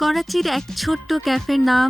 করাচির এক ছোট্ট ক্যাফের নাম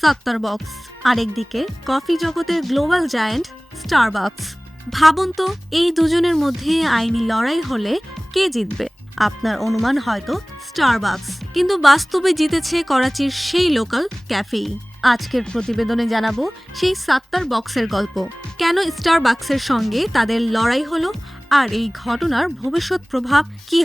সত্তর বক্স। আরেকদিকে কফি জগতের গ্লোবাল জায়ান্ট স্টারবাকস। ভাবুন তো, এই দুজনের মধ্যে আইনি লড়াই হলে কে জিতবে? আপনার অনুমান হয়তো স্টারবাকস, কিন্তু বাস্তবে জিতেছে করাচির সেই লোকাল ক্যাফেই। আজকের প্রতিবেদনে জানাব সেই সাত্তার বক্সের গল্প। কেন স্টারবাকসের সঙ্গে তাদের লড়াই হলো আর এই ঘটনার ভবিষ্যৎ প্রভাব কি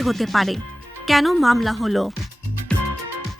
হতে পারে? কেন মামলা হলো?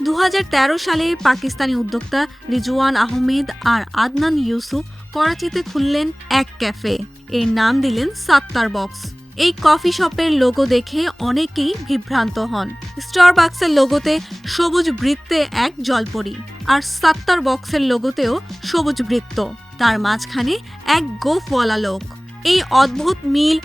দু হাজার তেরো সালে পাকিস্তানি উদ্যোক্তা রিজওয়ান আহমেদ আর আদনান ইউসুফ করাচিতে খুললেন এক ক্যাফে। এর নাম দিলেন সাত্তার বক্স। এই কফি শপের লোগো দেখে অনেকেই বিভ্রান্ত হন। স্টার স্টারবাক্সের লোগোতে সবুজ বৃত্তে এক জলপরি আর সাত্তার বক্সের লোগোতেও সবুজ বৃত্ত। তার মাঝখানে এক গোফওয়ালা লোক। এই অদ্ভুত মিল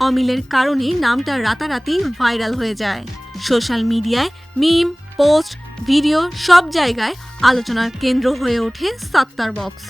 অমিলের কারণে নামটা রাতারাতি ভাইরাল হয়ে যায়। সোশ্যাল মিডিয়ায় মিম, পোস্ট ভিডিও সব জায়গায় আলোচনার কেন্দ্র হয়ে ওঠে সাত্তার বক্স।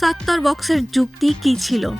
সাত্তার বক্সের যুক্তি কি ছিল?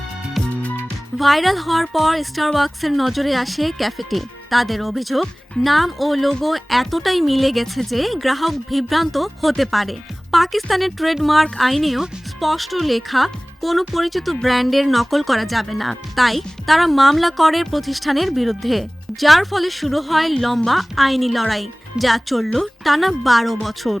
ভাইরাল হওয়ার পর স্টার বক্সের নজরে আসে ক্যাফেটি। তাদের অভিযোগ, নাম ও লোগো এতটাই মিলে গেছে যে গ্রাহক বিভ্রান্ত হতে পারে। পাকিস্তানের ট্রেডমার্ক আইনেও স্পষ্ট লেখা কোনো পরিচিত ব্র্যান্ডের নকল করা যাবে না। তাই তারা মামলা করে প্রতিষ্ঠানের বিরুদ্ধে। যার ফলে শুরু হয় লম্বা, আইনি লড়াই, যা চলল টানা বারো বছর।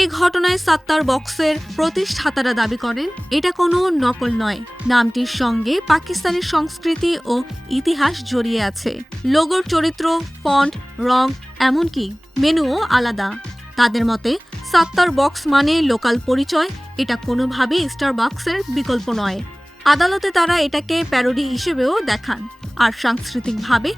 এই ঘটনায় সাত্তার বক্সের প্রতিষ্ঠাতারা দাবি করেন, এটা কোনো নকল নয়। নামটির সঙ্গে পাকিস্তানের সংস্কৃতি ও ইতিহাস জড়িয়ে আছে। লোগোর চরিত্র, ফন্ট, রং, এমনকি মেনুও আলাদা। তাদের মতে সাত্তার বক্স মানে লোকাল পরিচয়। এটা কোনোভাবেই স্টার বক্সের বিকল্প নয়। আদালতে তারা এটাকে প্যারোডি হিসেবেও দেখান, আর সাংস্কৃতিকভাবে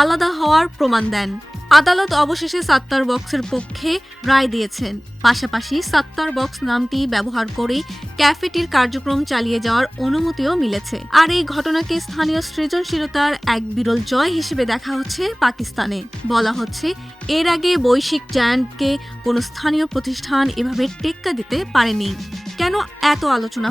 আলাদা হওয়ার প্রমাণ দেন। আদালত অবশেষে সাত্তার বক্সের পক্ষে রায় দিয়েছেন। পাশাপাশি সাত্তার বক্স নামটি ব্যবহার করে ক্যাফেটির কার্যক্রম চালিয়ে যাওয়ার অনুমতিও মিলেছে। আর এই ঘটনাকে স্থানীয় সৃজনশীলতার এক বিরল জয় হিসেবে দেখা হচ্ছে পাকিস্তানে। বলা হচ্ছে, এর আগে বৈশ্বিক জায়ান্টকে কোনো স্থানীয় প্রতিষ্ঠান এভাবে টেক্কা দিতে পারেনি। কেন এত আলোচনা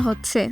হচ্ছে?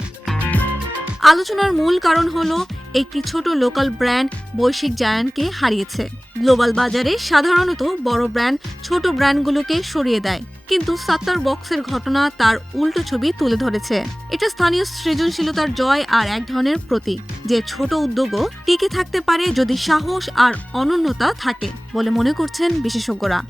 আলোচনার মূল কারণ হলো একটি ছোট লোকাল ব্র্যান্ড বৈশ্বিক জায়ান্টকে হারিয়েছে। গ্লোবাল বাজারে সাধারণত বড় ব্র্যান্ড, ছোট ব্র্যান্ডগুলোকে সরিয়ে দেয়। কিন্তু সাত্তার বক্সের ঘটনা তার উল্টো ছবি তুলে ধরেছে। এটা স্থানীয় সৃজনশীলতার জয় আর এক ধরনের প্রতীক, যে ছোট উদ্যোগও টিকে থাকতে পারে যদি সাহস আর অনন্যতা থাকে বলে মনে করছেন বিশেষজ্ঞরা।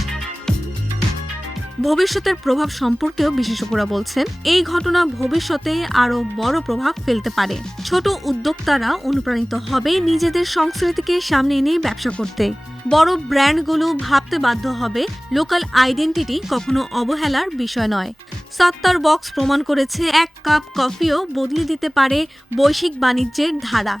ভবিষ্যতের প্রভাব সম্পর্কেও বিশেষজ্ঞরা বলছেন, এই ঘটনা ভবিষ্যতে আরও বড় প্রভাব ফেলতে পারে। ছোট উদ্যোক্তারা অনুপ্রাণিত হবে নিজেদের সংস্কৃতিকে সামনে এনে ব্যবসা করতে। বড় ব্র্যান্ডগুলো ভাবতে বাধ্য হবে লোকাল আইডেন্টিটি কখনো অবহেলার বিষয় নয়। সাত্তার বক্স প্রমাণ করেছে, এক কাপ কফিও বদলে দিতে পারে বৈশ্বিক বাণিজ্যের ধারা।